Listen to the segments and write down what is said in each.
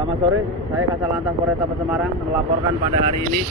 Selamat sore, saya Kasal Lantas Polresta Semarang melaporkan pada hari ini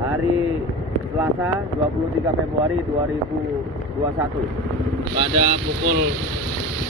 hari Selasa 23 Februari 2021 pada pukul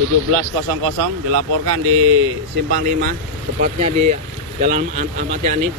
17.00 dilaporkan di Simpang 5 tepatnya di Jalan Ahmad Yani.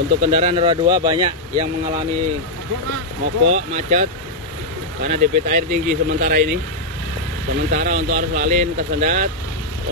Untuk kendaraan roda 2 banyak yang mengalami mogok macet karena debit air tinggi sementara ini. Sementara untuk arus lalin kesendat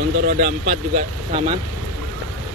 untuk roda 4 juga sama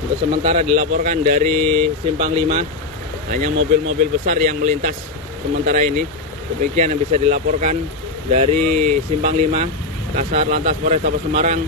untuk sementara dilaporkan dari Simpang 5 hanya mobil-mobil besar yang melintas sementara ini. Demikian yang bisa dilaporkan dari Simpang 5 Kasar Lantas Polrestabes Semarang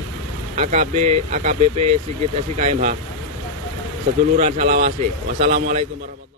AKB AKBP Sigit SIKMH Seduluran Salawasi. Wassalamualaikum warahmatullahi